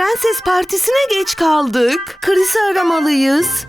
prenses partisine geç kaldık. Chris'i aramalıyız.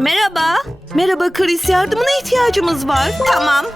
Merhaba. Merhaba Chris, yardımına ihtiyacımız var. Tamam.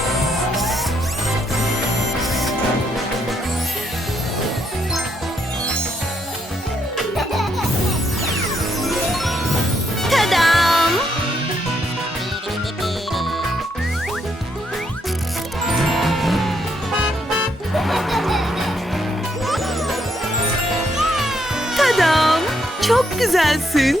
Güzelsin.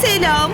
Selam.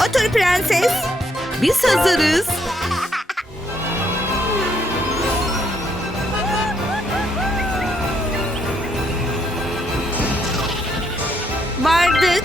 Otur prenses. Biz hazırız. Vardık.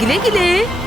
Güle güle.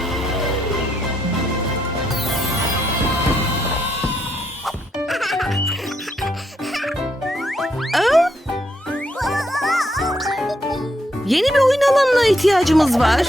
İhtiyacımız var.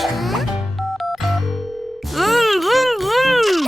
Vum vum vum.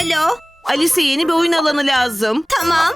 Alo. Alice yeni bir oyun alanı lazım. Tamam.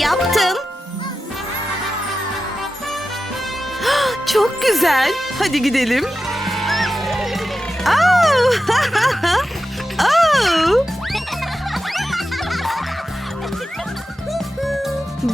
Yaptım. Çok güzel. Hadi gidelim.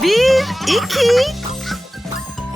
Bir, iki.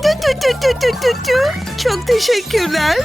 Tü tü tü tü tü tü tü. Çok teşekkürler.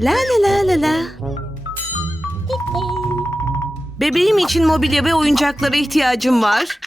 La la la la la. Bebeğim için mobilya ve oyuncaklara ihtiyacım var.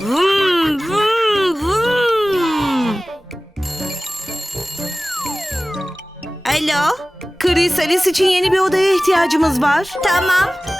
Vum vum vum. Alo. Chris, Alice için yeni bir odaya ihtiyacımız var. Tamam.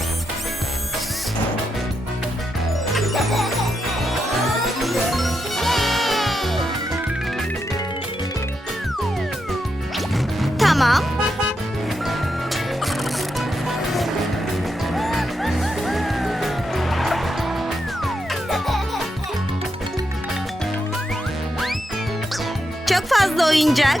Fazla oyuncak.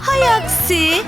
Hay aksi.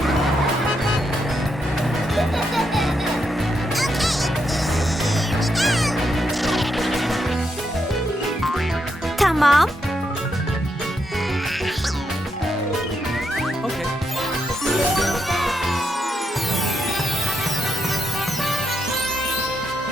Tamam.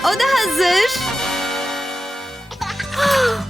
O da hazır.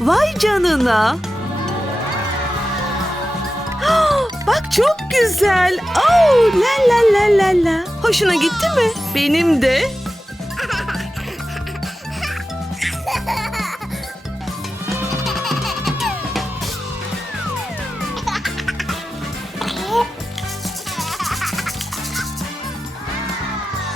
Vay canına. Bak çok güzel. Oh, la la la la la. Hoşuna gitti mi? Benim de.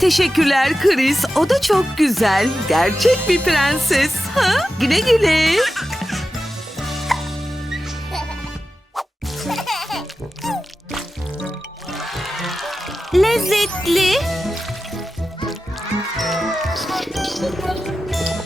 Teşekkürler Chris. O da çok güzel. Gerçek bir prenses. Ha? Güle güle. Lezzetli.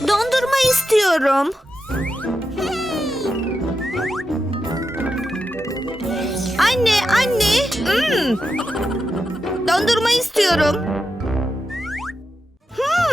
Dondurma istiyorum. Anne, anne. Mm. Dondurma istiyorum.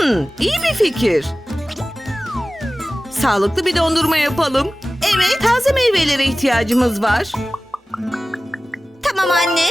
Hmm, iyi bir fikir. Sağlıklı bir dondurma yapalım. Evet, taze meyvelere ihtiyacımız var. Tamam anne.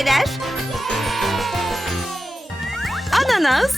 Meyveler. Ananas.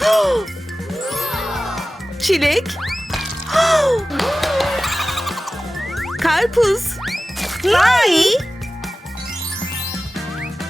Çilek. Karpuz. Ay.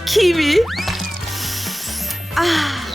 Kivi. Okay.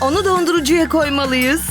Onu dondurucuya koymalıyız.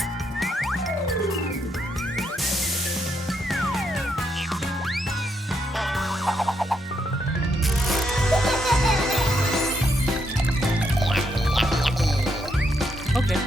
Okay.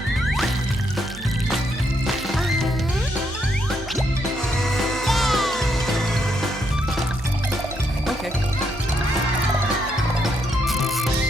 Okay.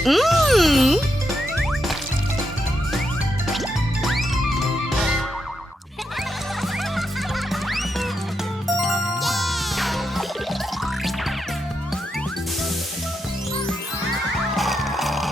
Mmm.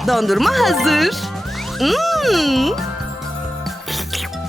Dondurma hazır. Mmm.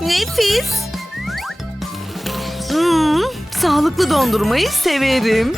Nefis. Hmm, sağlıklı dondurmayı severim.